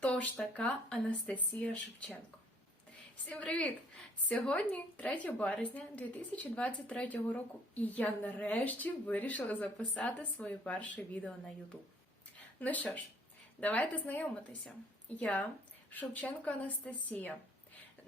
Хто ж така Анастасія Шевченко? Всім привіт! Сьогодні 3 березня 2023 року, і я нарешті вирішила записати своє перше відео на YouTube. Ну що ж, давайте знайомитися. Я Шевченко Анастасія.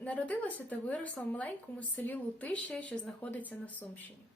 Народилася та виросла в маленькому селі Лутище, що знаходиться на Сумщині.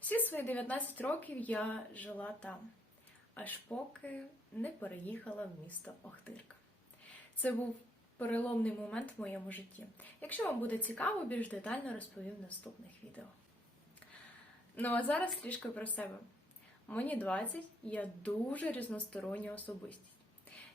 Всі свої 19 років я жила там, аж поки не переїхала в місто Охтирка. Це був переломний момент в моєму житті. Якщо вам буде цікаво, більш детально розповім в наступних відео. Ну а зараз трішки про себе. Мені 20, я дуже різностороння особистість.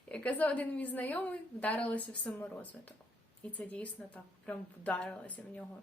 Як казав один мій знайомий, вдарилася в саморозвиток. І це дійсно так, прям вдарилася в нього.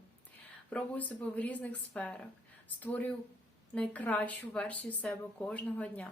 Пробую себе в різних сферах, створюю найкращу версію себе кожного дня.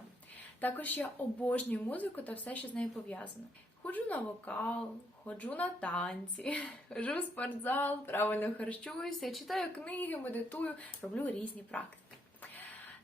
Також я обожнюю музику та все, що з нею пов'язано. Ходжу на вокал, ходжу на танці, ходжу в спортзал, правильно харчуюся, читаю книги, медитую, роблю різні практики.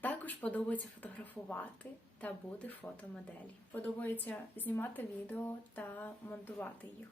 Також подобається фотографувати та бути фотомоделі. Подобається знімати відео та монтувати їх.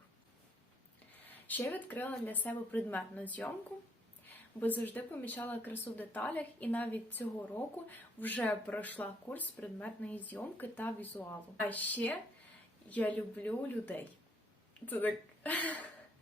Ще відкрила для себе предметну зйомку, бо завжди помічала красу в деталях, і навіть цього року вже пройшла курс предметної зйомки та візуалу. А ще я люблю людей. Це так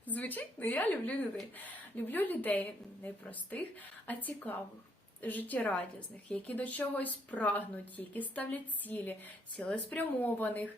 звучить, але я люблю людей. Люблю людей не простих, а цікавих, життєрадісних, які до чогось прагнуть, які ставлять цілі, цілеспрямованих,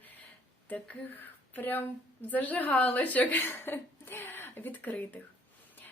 таких прям зажигалочок відкритих.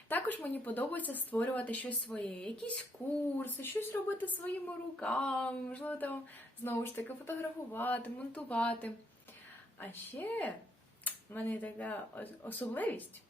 Також мені подобається створювати щось своє, якісь курси, щось робити своїми руками, можливо, там знову ж таки фотографувати, монтувати. А ще в мене така особливість.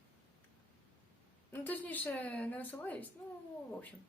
Ну, точніше, не особливість, ну, в общем.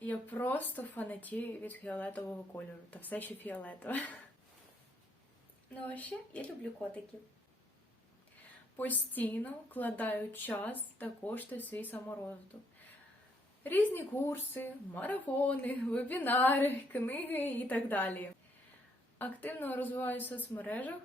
Я просто фанатію від фіолетового кольору та все, що фіолетове. Ну, а ще я люблю котиків. Постійно вкладаю час та кошти свій саморозвиток. Різні курси, марафони, вебінари, книги і так далі. Активно розвиваюся в соцмережах,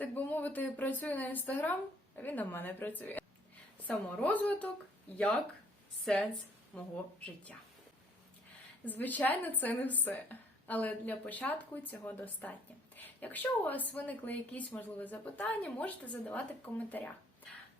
так би мовити, працюю на інстаграм, він на мене працює. Саморозвиток як сенс мого життя. Звичайно, це не все, але для початку цього достатньо. Якщо у вас виникли якісь можливі запитання, можете задавати в коментарях.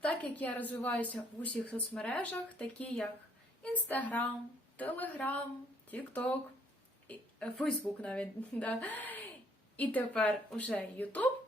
Так як я розвиваюся в усіх соцмережах, такі як Instagram, Telegram, е, Facebook навіть, да. і тепер уже YouTube,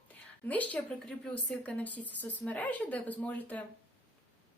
нижче я прикріплю ссылки на всі ці соцмережі, де ви зможете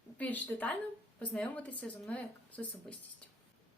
більш детально познайомитися зі мною як з особистістю.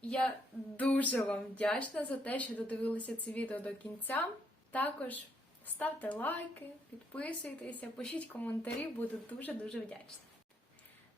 Я дуже вам вдячна за те, що додивилися це відео до кінця. Також ставте лайки, підписуйтеся, пишіть коментарі, буду дуже-дуже вдячна.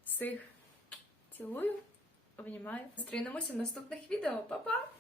Всіх цілую, обнімаю. Зустрінемося в наступних відео. Па-па!